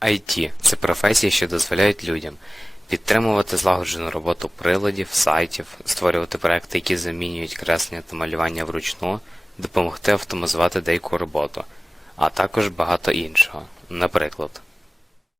IT – це професії, що дозволяють людям підтримувати злагоджену роботу приладів, сайтів, створювати проекти, які замінюють креслення та малювання вручну, допомогти автоматизувати деяку роботу, а також багато іншого. Наприклад,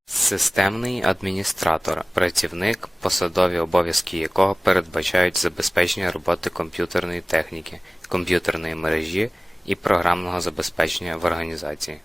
системний адміністратор – працівник, посадові обов'язки якого передбачають забезпечення роботи комп'ютерної техніки, комп'ютерної мережі і програмного забезпечення в організації.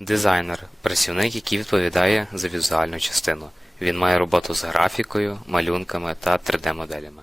Дизайнер – працівник, який відповідає за візуальну частину. Він має роботу з графікою, малюнками та 3D-моделями.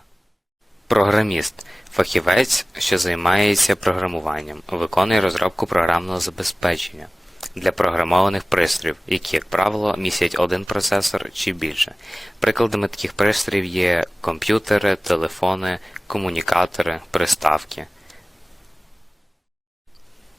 Програміст – фахівець, що займається програмуванням, виконує розробку програмного забезпечення для програмованих пристроїв, які, як правило, містять один процесор чи більше. Прикладами таких пристроїв є комп'ютери, телефони, комунікатори, приставки.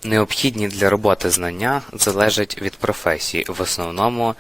Необхідні для роботи знання залежать від професії. В основному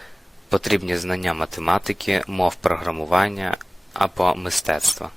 потрібні знання математики, мов програмування або мистецтва.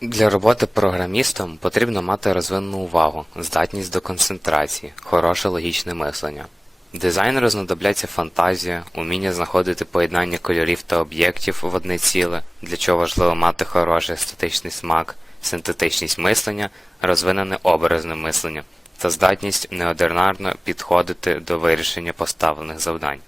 Для роботи програмістом потрібно мати розвинену увагу, здатність до концентрації, хороше логічне мислення. Дизайнеру знадобляться фантазія, уміння знаходити поєднання кольорів та об'єктів в одне ціле, для чого важливо мати хороший естетичний смак, синтетичність мислення, розвинене образне мислення та здатність неодинарно підходити до вирішення поставлених завдань.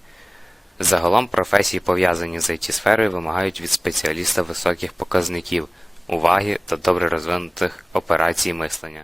Загалом професії, пов'язані з IT-сферою, вимагають від спеціаліста високих показників, уваги та добре розвинутих операцій мислення.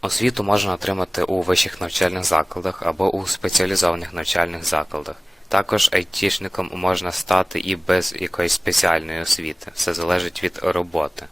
Освіту можна отримати у вищих навчальних закладах або у спеціалізованих навчальних закладах. Також айтішником можна стати і без якоїсь спеціальної освіти, все залежить від роботи.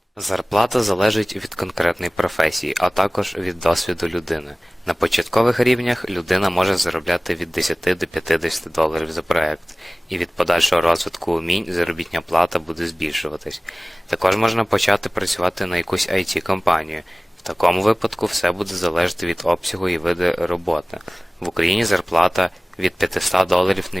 Зарплата залежить від конкретної професії, а також від досвіду людини. На початкових рівнях людина може заробляти від 10 до 50 доларів за проект, і від подальшого розвитку умінь заробітня плата буде збільшуватись. Також можна почати працювати на якусь IT-компанію. В такому випадку все буде залежати від обсягу і виду роботи. В Україні зарплата від 500 доларів на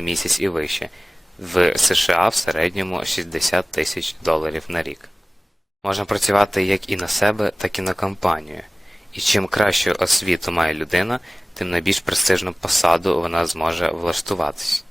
місяць і вище, в США в середньому 60 тисяч доларів на рік. Можна працювати як і на себе, так і на компанію. І чим кращу освіту має людина, тим на більш престижну посаду вона зможе влаштуватись.